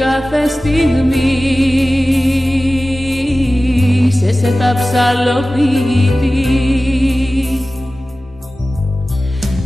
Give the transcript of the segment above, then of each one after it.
κάθε στιγμή. Σε σε τα ψαλοποιητή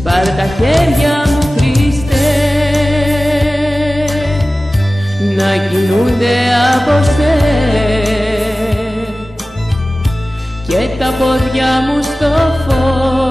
Πάρ' τα χέρια μου Χριστέ. Να κινούνται από σε και τα πόδια μου στο φως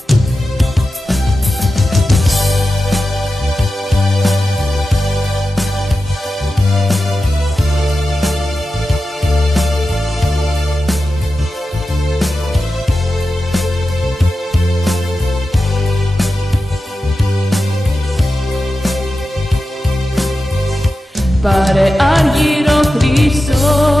Πάρε άργυρο χρυσό.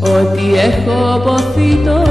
Ό,τι έχω ποθήτω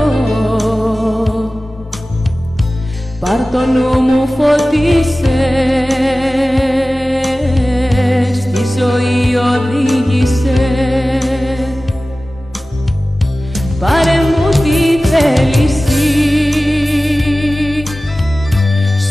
Πάρ' το νου μου φωτίσε Στη ζωή οδήγησε Πάρε μου τη θέληση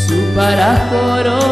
Σου παραχωρώ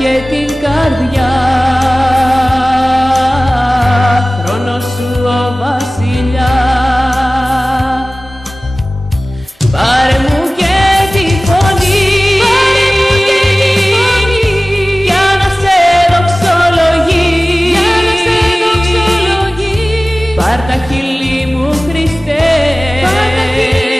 και την καρδιά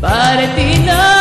Πάρε την αγάπη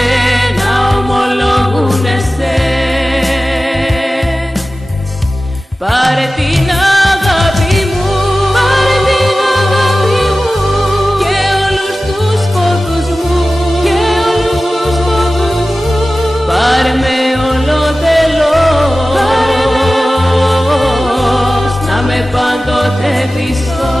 least.